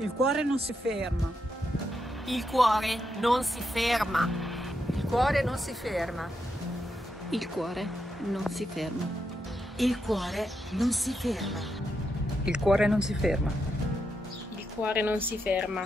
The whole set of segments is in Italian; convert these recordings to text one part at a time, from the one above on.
Il cuore non si ferma. Il cuore non si ferma. Il cuore non si ferma. Il cuore non si ferma. Il cuore non si ferma. Il cuore non si ferma. Il cuore non si ferma.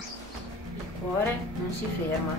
Il cuore non si ferma.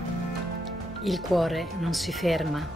Il cuore non si ferma.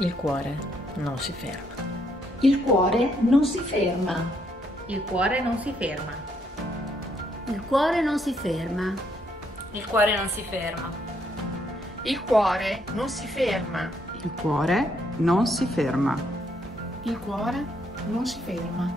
Il cuore non si ferma. Il cuore non si ferma. Il cuore non si ferma. Il cuore non si ferma. Il cuore non si ferma. Il cuore non si ferma. Il cuore non si ferma. Il cuore non si ferma.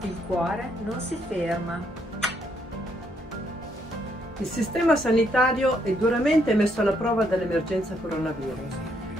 Il cuore non si ferma. Il sistema sanitario è duramente messo alla prova dall'emergenza coronavirus.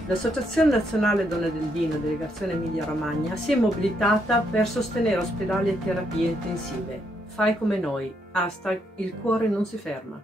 L'Associazione Nazionale Donne del Vino, Delegazione Emilia-Romagna, si è mobilitata per sostenere ospedali e terapie intensive. Fai come noi. Hashtag il cuore non si ferma.